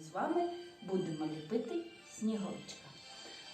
з вами будемо ліпити сніговичка.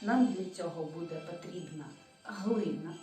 Нам для цього буде потрібна глина.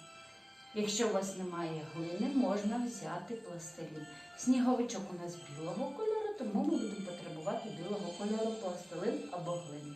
Якщо у вас немає глини, можна взяти пластилін. Сніговичок у нас білого кольору, тому ми будемо потребувати білого кольору пластилин або глини.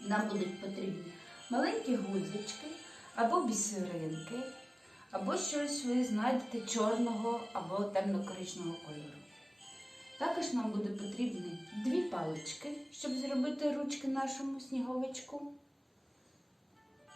Нам будуть потрібні маленькі гудзички або бісеринки, або щось ви знайдете чорного або темно-коричневого кольору. Також нам буде потрібні дві палички, щоб зробити ручки нашому сніговичку.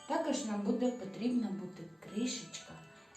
Також нам буде потрібна бути кришечка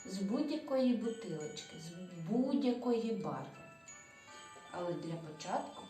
з будь-якої бутилочки, з будь-якої барви. Але для початку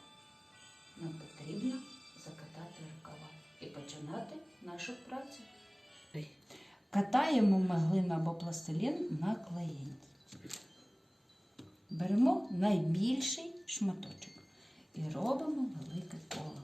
нам потрібно закатати рукава і починати нашу працю. Катаємо ми глину або пластилін на клеєнці. Беремо найбільший шматочок і робимо велике коло.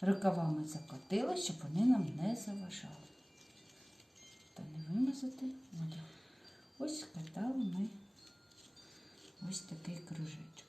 Рукавами закотили, щоб вони нам не заважали. Та не вимазати одяг. Ось скатали ми ось такий кружечок.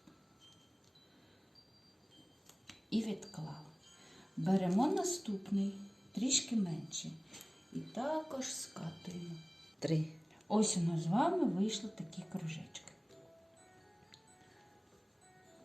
І відклали. Беремо наступний, трішки менший. І також скатуємо. Три. Ось у нас з вами вийшли такі кружечки.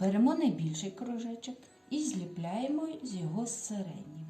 Беремо найбільший кружечок і зліпляємо з його середнім.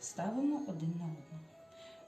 Ставимо один на одного.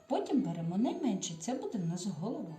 Потім беремо найменший, це буде в нас голова.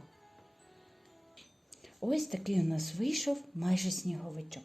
Ось такий у нас вийшов майже сніговичок.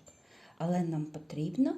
Але нам потрібно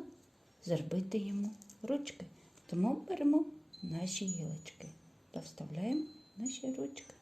зробити йому ручки. Тому беремо наші гілочки та вставляємо наші ручки.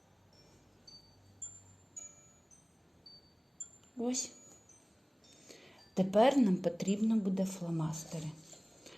Ось. Тепер нам потрібно буде фломастери.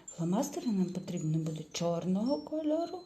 Фломастери нам потрібно буде чорного кольору,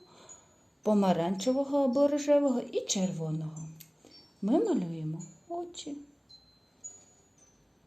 помаранчевого або рожевого і червоного. Ми малюємо очі.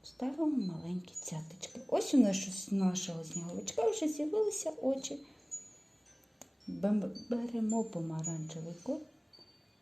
Ставимо маленькі цяточки. Ось у нас нашого сніговичка вже з'явилися очі. Беремо помаранчевий колір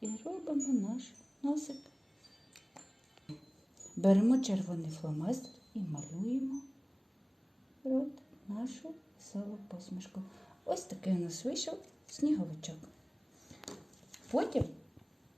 і робимо наш носик. Беремо червоний фломастер і малюємо рот нашу веселу посмішку. Ось такий у нас вийшов сніговичок. Потім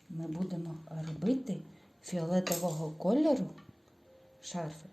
ми будемо робити фіолетового кольору шарфик.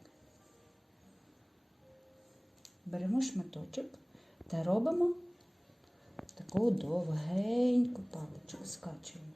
Беремо шматочок та робимо таку довгеньку паличку, скачуємо.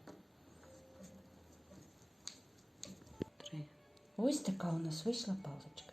Ось така у нас вийшла паличка.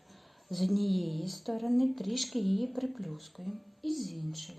З однієї сторони трішки її приплюскуємо і з іншої.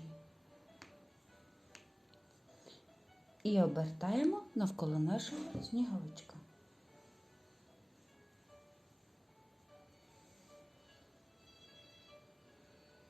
І обертаємо навколо нашого сніговичка.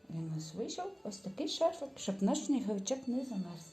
У нас вийшов ось такий шарфик, щоб наш сніговичок не замерз.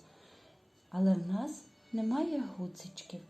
Але в нас немає гуцичків.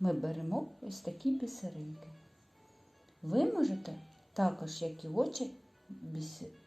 Ми беремо ось такі бісеринки. Ви можете також, як і очі,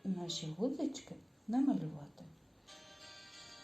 наші гудзички намалювати.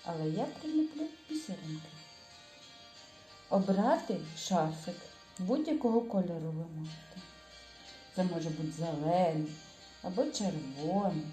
Але я приліплю бісеринки. Обрати шарфик будь-якого кольору ви можете. Це може бути зелений або червоний.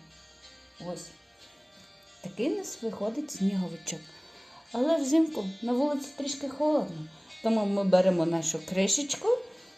Ось. Такий у нас виходить сніговичок. Але взимку на вулиці трішки холодно. Тому ми беремо нашу кришечку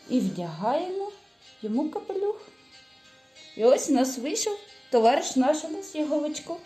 і вдягаємо йому капелюх. І ось у нас вийшов товариш нашому сніговичку.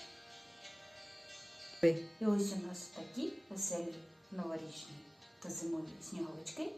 І ось у нас такі веселі новорічні та зимові сніговички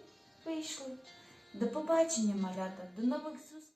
вийшли. До побачення, малята, до нових зустрічей!